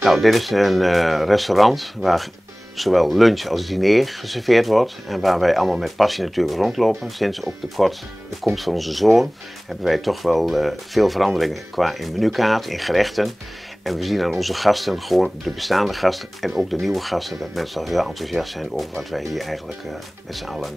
Nou, dit is een uh, restaurant waar zowel lunch als diner geserveerd wordt. En waar wij allemaal met passie natuurlijk rondlopen. Sinds ook de, kort, de komst van onze zoon hebben wij toch wel uh, veel veranderingen qua in menukaart, in gerechten. En we zien aan onze gasten, gewoon de bestaande gasten en ook de nieuwe gasten, dat mensen al heel enthousiast zijn over wat wij hier eigenlijk uh, met z'n allen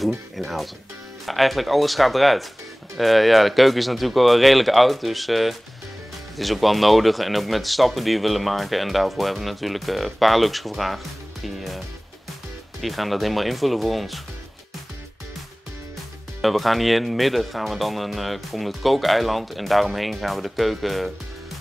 doen in Aalten. Eigenlijk alles gaat eruit. Ja, de keuken is natuurlijk al redelijk oud, dus is ook wel nodig. En ook met de stappen die we willen maken. En daarvoor hebben we natuurlijk uh, Palux gevraagd. Die, die gaan dat helemaal invullen voor ons. We gaan hier in het midden gaan we dan een, komt het kookeiland en daaromheen gaan we de keuken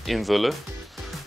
invullen.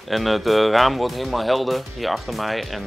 En het raam wordt helemaal helder hier achter mij en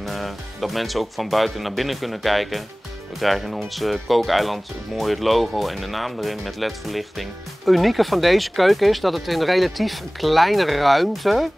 dat mensen ook van buiten naar binnen kunnen kijken. We krijgen in ons kookeiland het mooie logo en de naam erin met ledverlichting. Het unieke van deze keuken is dat het in relatief kleine ruimte,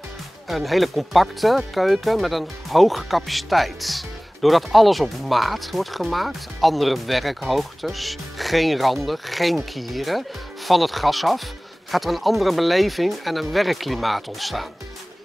een hele compacte keuken met een hoge capaciteit. Doordat alles op maat wordt gemaakt, andere werkhoogtes, geen randen, geen kieren, van het gas af, gaat er een andere beleving en een werkklimaat ontstaan.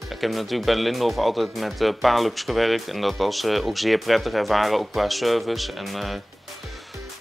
Ik heb natuurlijk bij Lindhof altijd met uh, Palux gewerkt en dat als uh, ook zeer prettig ervaren, ook qua service. En, uh,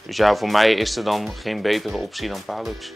dus ja, voor mij is er dan geen betere optie dan Palux.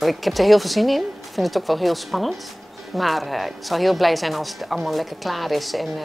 Ik heb er heel veel zin in. Ik vind het ook wel heel spannend. Maar ik zal heel blij zijn als het allemaal lekker klaar is en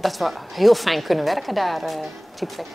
dat we heel fijn kunnen werken daar plek.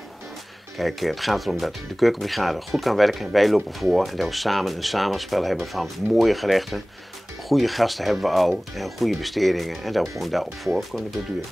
Kijk, het gaat erom dat de keukenbrigade goed kan werken. Wij lopen voor en dat we samen een samenspel hebben van mooie gerechten. Goede gasten hebben we al en goede bestedingen en dat we gewoon daarop voor kunnen beduren.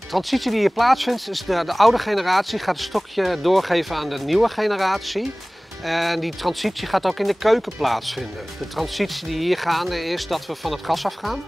De transitie die hier plaatsvindt is de, de oude generatie gaat een stokje doorgeven aan de nieuwe generatie. En die transitie gaat ook in de keuken plaatsvinden. De transitie die hier gaande is dat we van het gas afgaan.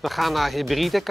We gaan naar hybride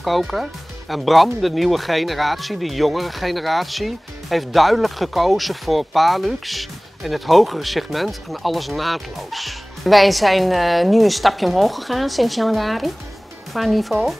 koken. En Bram, de nieuwe generatie, de jongere generatie, heeft duidelijk gekozen voor Palux in het hogere segment en alles naadloos. Wij zijn uh, nu een stapje omhoog gegaan sinds januari qua niveau.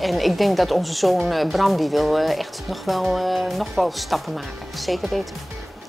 En ik denk dat onze zoon uh, Bram die wil uh, echt nog wel, nog wel stappen maken. Zeker weten.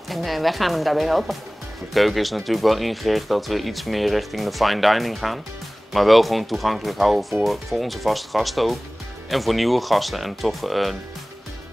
En wij gaan hem daarbij helpen. De keuken is natuurlijk wel ingericht dat we iets meer richting de fine dining gaan. Maar wel gewoon toegankelijk houden voor, voor onze vaste gasten ook. En voor nieuwe gasten. En toch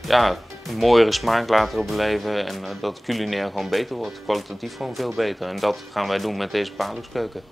ja, een mooiere smaak laten beleven en dat culinair gewoon beter wordt. Kwalitatief gewoon veel beter. En dat gaan wij doen met deze Palux keuken.